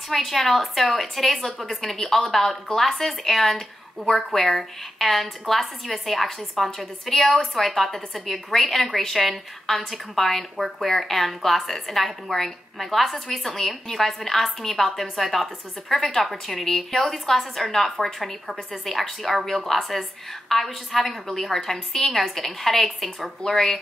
to my channel. So today's lookbook is gonna be all about glasses and workwear and Glasses USA actually sponsored this video so I thought that this would be a great integration um, to combine workwear and glasses and I have been wearing my glasses recently and you guys have been asking me about them so I thought this was the perfect opportunity. No these glasses are not for trendy purposes they actually are real glasses. I was just having a really hard time seeing I was getting headaches things were blurry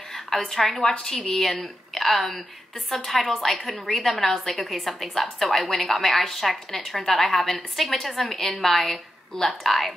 I was trying to watch TV and um, the subtitles, I couldn't read them and I was like, okay, something's up. So I went and got my eyes checked and it turns out I have an astigmatism in my left eye.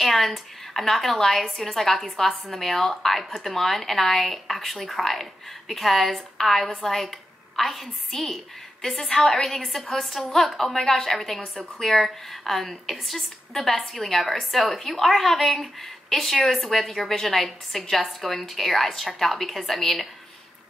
And I'm not gonna lie, as soon as I got these glasses in the mail, I put them on and I actually cried because I was like, I can see. This is how everything is supposed to look. Oh my gosh, everything was so clear. Um, it was just the best feeling ever. So if you are having issues with your vision, I'd suggest going to get your eyes checked out because I mean,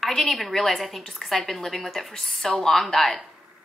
I didn't even realize, I think just because I'd been living with it for so long that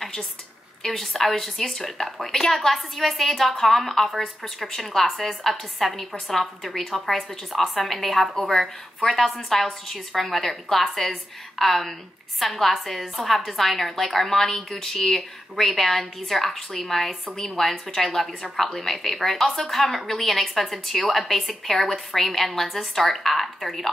I just it was just, I was just used to it at that point. But yeah, glassesusa.com offers prescription glasses up to 70% off of the retail price, which is awesome. And they have over 4,000 styles to choose from, whether it be glasses, um, sunglasses. Also have designer like Armani, Gucci, Ray-Ban. These are actually my Celine ones, which I love. These are probably my favorite. Also come really inexpensive too. A basic pair with frame and lenses start at $30,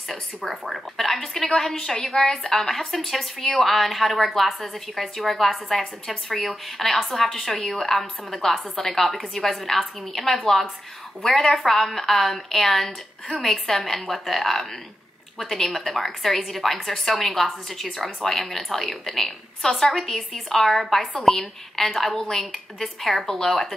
so super affordable. But I'm just gonna go ahead and show you guys. Um, I have some tips for you on how to wear glasses. If you guys do wear glasses, I have some tips for you. And I also have to show you um, some of the glasses that I got because you guys have been asking me in my vlogs where they're from um, and who makes them and what the um, what the name of them are because they're easy to find because there's so many glasses to choose from so I am going to tell you the name. So I'll start with these. These are by Celine and I will link this pair below at the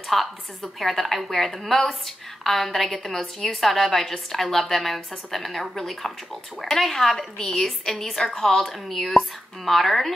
top. This is the pair that I wear the most, um, that I get the most use out of. I just, I love them. I'm obsessed with them and they're really comfortable to wear. And I have these and these are called Muse Modern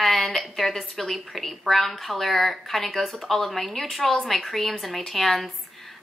and they're this really pretty brown color. Kind of goes with all of my neutrals, my creams, and my tans.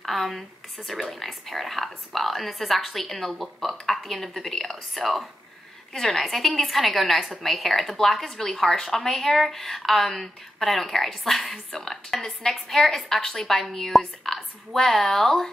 Um, this is a really nice pair to have as well. And this is actually in the lookbook at the end of the video. So these are nice. I think these kind of go nice with my hair. The black is really harsh on my hair, um, but I don't care. I just love them so much. And this next pair is actually by Muse as well.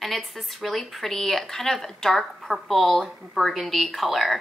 And it's this really pretty kind of dark purple burgundy color.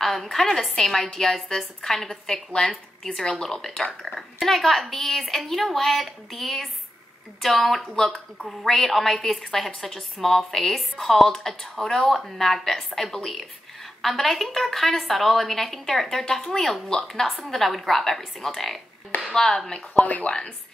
Um, kind of the same idea as this. It's kind of a thick lens. These are a little bit darker. Then I got these, and you know what? These don't look great on my face because I have such a small face called Ottoto Magnus, I believe. Um, but I think they're kind of subtle. I mean, I think they're, they're definitely a look, not something that I would grab every single day. Love my Chloe ones.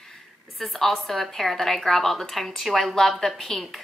This is also a pair that I grab all the time too. I love the pink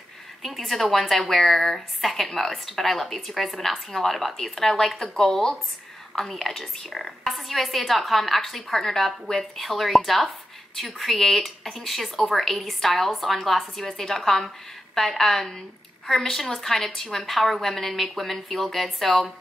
think these are the ones I wear second most, but I love these. You guys have been asking a lot about these. And I like the golds on the edges here. GlassesUSA.com actually partnered up with Hilary Duff to create, I think she has over 80 styles on GlassesUSA.com, but um, her mission was kind of to empower women and make women feel good. So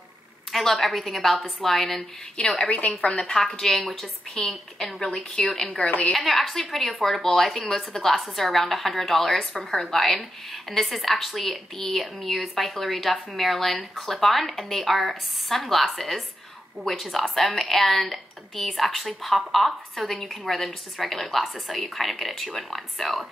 I love everything about this line and you know everything from the packaging which is pink and really cute and girly. And they're actually pretty affordable. I think most of the glasses are around a hundred dollars from her line. And this is actually the Muse by Hilary Duff Marilyn clip-on. And they are sunglasses which is awesome. And these actually pop off. So then you can wear them just as regular glasses. So you kind of get a two-in-one. So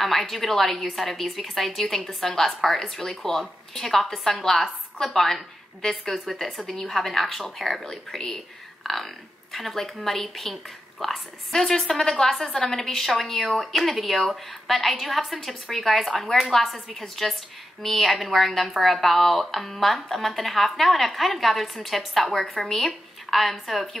um, I do get a lot of use out of these because I do think the sunglass part is really cool. Take off the sunglass clip-on this goes with it. So then you have an actual pair of really pretty, um, kind of like muddy pink glasses. Those are some of the glasses that I'm going to be showing you in the video, but I do have some tips for you guys on wearing glasses because just me, I've been wearing them for about a month, a month and a half now, and I've kind of gathered some tips that work for me. Um, so if you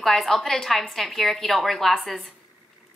guys, I'll put a timestamp here if you don't wear glasses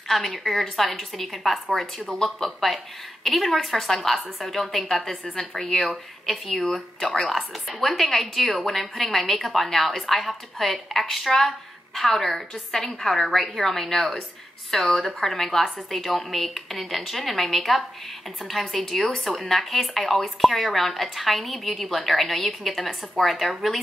um, and you're, you're, just not interested, you can fast forward to the lookbook. But it even works for sunglasses, so don't think that this isn't for you if you don't wear glasses. One thing I do when I'm putting my makeup on now is I have to put extra powder, just setting powder right here on my nose. So the part of my glasses, they don't make an indention in my makeup, and sometimes they do. So in that case, I always carry around a tiny beauty blender. I know you can get them at Sephora, they're really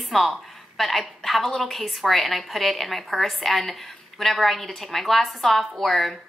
small, but I have a little case for it and I put it in my purse and whenever I need to take my glasses off or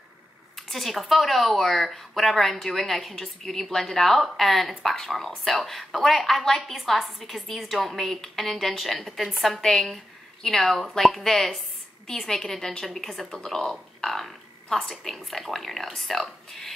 to take a photo or whatever I'm doing, I can just beauty blend it out and it's back to normal. So, but what I, I like these glasses because these don't make an indention, but then something, you know, like this, these make an indention because of the little um, plastic things that go on your nose. So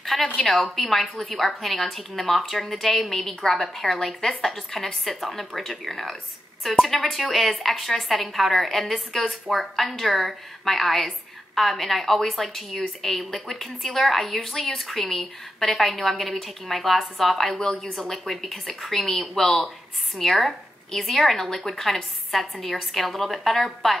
kind of, you know, be mindful if you are planning on taking them off during the day, maybe grab a pair like this that just kind of sits on the bridge of your nose. So tip number two is extra setting powder, and this goes for under my eyes. Um, and I always like to use a liquid concealer. I usually use creamy, but if I know I'm gonna be taking my glasses off, I will use a liquid because a creamy will smear easier and a liquid kind of sets into your skin a little bit better. But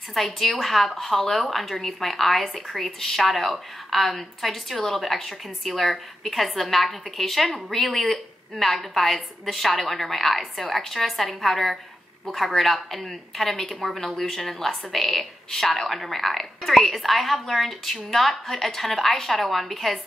since I do have hollow underneath my eyes, it creates a shadow. Um, so I just do a little bit extra concealer because the magnification really magnifies the shadow under my eyes. So extra setting powder will cover it up and kind of make it more of an illusion and less of a shadow under my eye. Three is I have learned to not put a ton of eyeshadow on because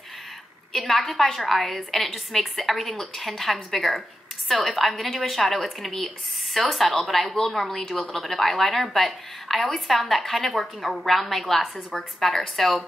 it magnifies your eyes and it just makes everything look 10 times bigger. So if I'm gonna do a shadow, it's gonna be so subtle, but I will normally do a little bit of eyeliner, but I always found that kind of working around my glasses works better. So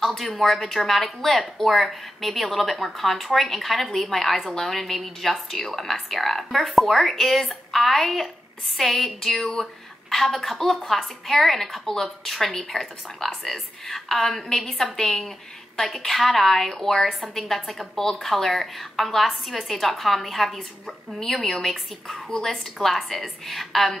I'll do more of a dramatic lip or maybe a little bit more contouring and kind of leave my eyes alone and maybe just do a mascara. Number four is I say do have a couple of classic pair and a couple of trendy pairs of sunglasses. Um, maybe something like a cat eye or something that's like a bold color. On glassesusa.com, they have these, Miu Miu makes the coolest glasses. Um,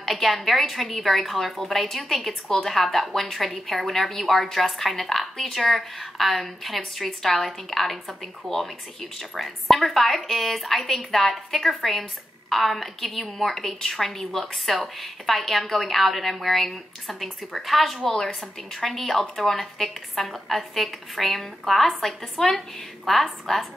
again, very trendy, very colorful, but I do think it's cool to have that one trendy pair whenever you are dressed kind of athleisure, um, kind of street style. I think adding something cool makes a huge difference. Number five is I think that thicker frames um, give you more of a trendy look. So if I am going out and I'm wearing something super casual or something trendy, I'll throw on a thick a thick frame glass like this one. Glass, glasses.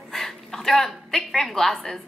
I'll throw on thick frame glasses.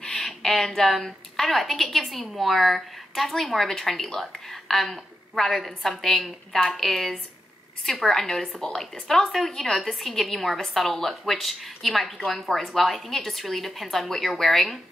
And um, I don't know, I think it gives me more, definitely more of a trendy look um, rather than something that is super unnoticeable like this. But also, you know, this can give you more of a subtle look, which you might be going for as well. I think it just really depends on what you're wearing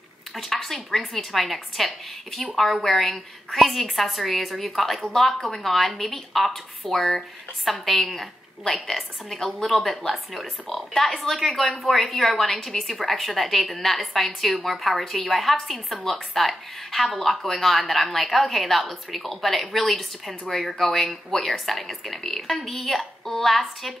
which actually brings me to my next tip. If you are wearing crazy accessories or you've got like a lot going on, maybe opt for something like this, something a little bit less noticeable. If that is the look you're going for. If you are wanting to be super extra that day, then that is fine too. More power to you. I have seen some looks that have a lot going on that I'm like, okay, that looks pretty cool. But it really just depends where you're going, what your setting is gonna be. And the last tip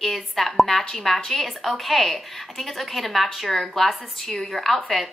is that matchy matchy is okay. I think it's okay to match your glasses to your outfit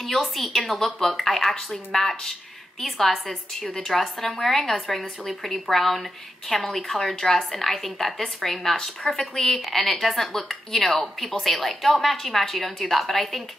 and you'll see in the lookbook, I actually match these glasses to the dress that I'm wearing. I was wearing this really pretty brown camely colored dress and I think that this frame matched perfectly and it doesn't look, you know, people say like, don't matchy matchy, don't do that. But I think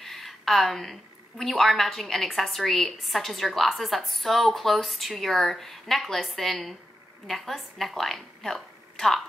um, when you are matching an accessory such as your glasses that's so close to your necklace, then necklace? Neckline, no, top.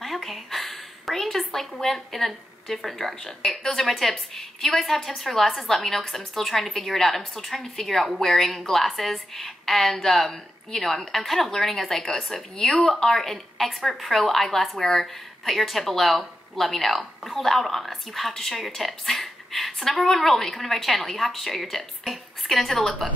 Am I okay? Brain just like went in a different direction. Okay, those are my tips. If you guys have tips for glasses, let me know because I'm still trying to figure it out. I'm still trying to figure out wearing glasses and um, you know, I'm, I'm kind of learning as I go. So if you are an expert pro eyeglass wearer, put your tip below, let me know. Don't hold out on us. You have to share your tips. so number one rule when you come to my channel, you have to share your tips. Okay, let's get into the lookbook.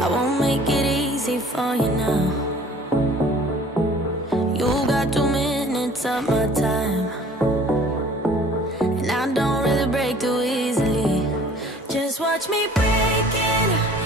I won't make it easy for you now me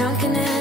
drunk and ended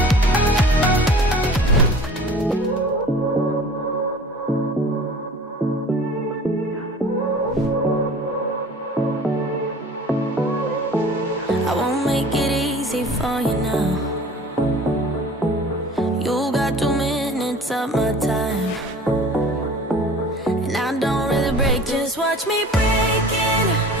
me breaking.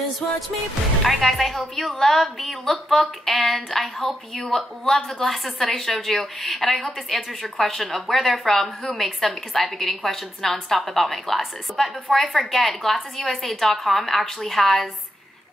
Just watch me. Alright guys, I hope you love the lookbook and I hope you love the glasses that I showed you and I hope this answers your question of where they're from, who makes them because I've been getting questions nonstop about my glasses. But before I forget, glassesusa.com actually has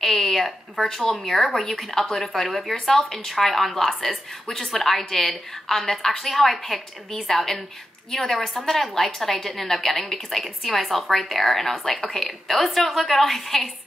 a virtual mirror where you can upload a photo of yourself and try on glasses, which is what I did. Um, that's actually how I picked these out. And you know, there were some that I liked that I didn't end up getting because I could see myself right there and I was like, okay, those don't look good on my face.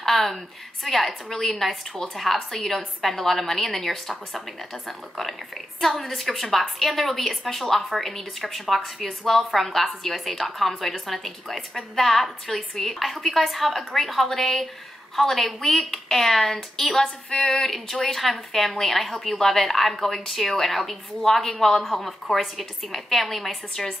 Um, so yeah, it's a really nice tool to have so you don't spend a lot of money and then you're stuck with something that doesn't look good on your face. It's all in the description box and there will be a special offer in the description box for you as well from glassesusa.com. So I just want to thank you guys for that. It's really sweet. I hope you guys have a great holiday holiday week and eat lots of food, enjoy your time with family, and I hope you love it. I'm going to, and I'll be vlogging while I'm home, of course. You get to see my family, my sisters.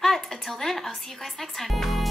But until then, I'll see you guys next time.